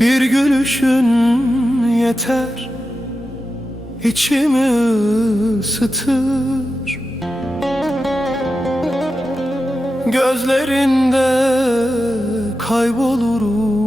Bir gülüşün yeter içimi ısıtır. Gözlerinde kaybolurum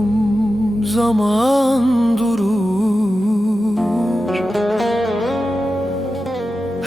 zaman durur.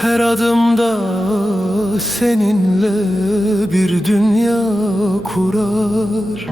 Her adımda seninle bir dünya kurar.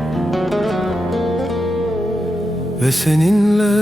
Ve seninle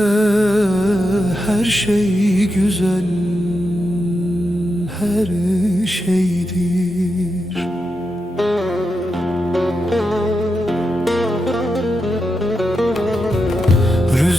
her şey güzel Her şeydir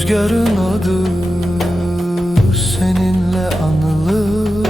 Rüzgarın adı seninle anılır.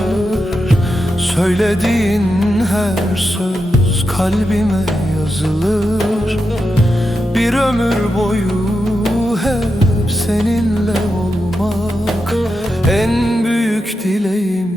Söylediğin her söz kalbime yazılır. Bir ömür boyu hep seninle olmak En büyük dileğim,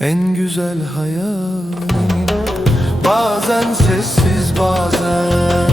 en güzel hayalim. Bazen sessiz bazen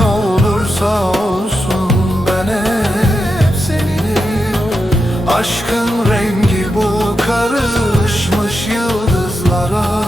olursa olsun ben hep seninim Aşkın rengi bu karışmış yıldızlara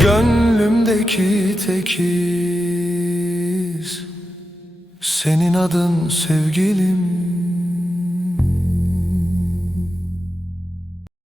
Gönlümdeki tek iz Senin adın sevgilim